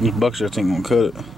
This buckshot ain't gonna cut it.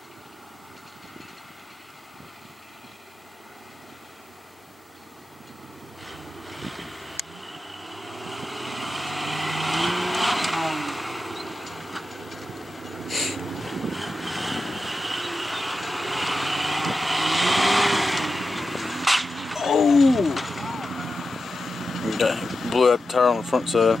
Blew out the tire on the front side.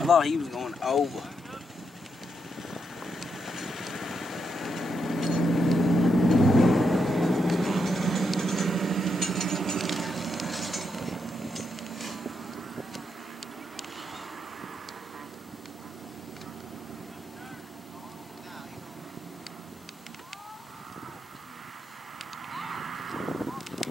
I thought he was going over.